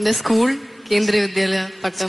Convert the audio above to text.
എന്റെ സ്കൂൾ കേന്ദ്രീയ വിദ്യാലയ പട്ടം